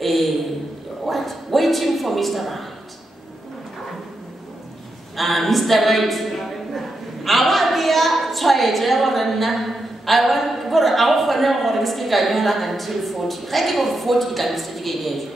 uh, what? Waiting for mr right. Ah mr right. A ba bea tshwaetso ya gore nna gore a go kgone gore ke seke ka nyola until forty. Ge ke gore forty e tlamesetše ke nyetso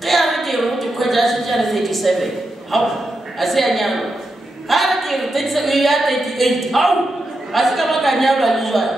ge a re ke re go dikgwetsa a šetse a le thirty seven gao a se ya nyalo ga re ke re thirty seven ya thirty eight gao ga se ka ba ka nyalwa le jwale.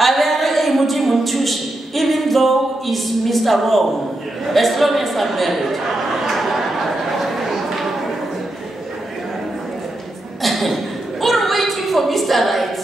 A be a re e modimo nthuše even though is mr wrong. As long as i'm married. Ore waiting for mr right?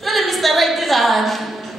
Jale mr right gage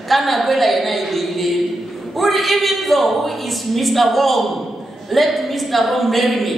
ka nako ela yena e beileng ore even though is mr wrong let mr wrong marry me.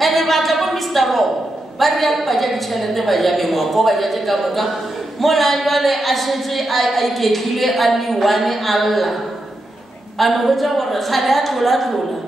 And batla bo mr wrong? Ba rea ba ja ditšhelete ba ja mengwako ba jatse ka moka mola jale a šetse a iketlile a le one a lla a no botsa gore gale a tlola-tlola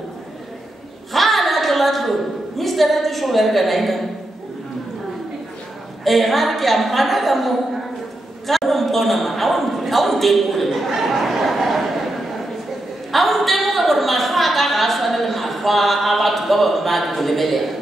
ga a le a rate šo bereka naika ee ga re ke a mmana ka mo ka go mpona ma a o ntemole a o ntemoge gore matlho a ka ga a tshwane le matlho a batho ba bangwe ba ke go lebelela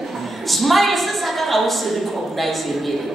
smile se sa ka ga o se recognize ebele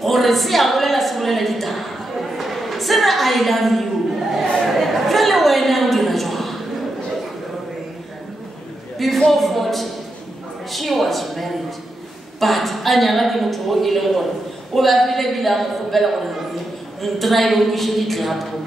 gore se a bolela se bolela ditaba se re i love you before she was married. But a nyala ke motho o e leng gore o bapile ebile a mo kgopela gore ntraebe o kiše ditlapo.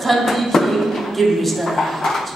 Kganteke ke mr right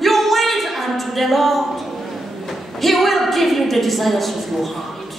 you wait unto the lord. He will give you the desires of your heart.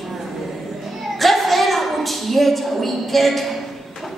Ge fela o thietša o ipetla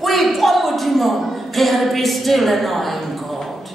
o ekwa modimo ge a re be still and i am god.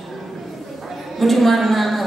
Modimo a rena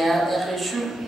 a re thuše phuthego ya gešo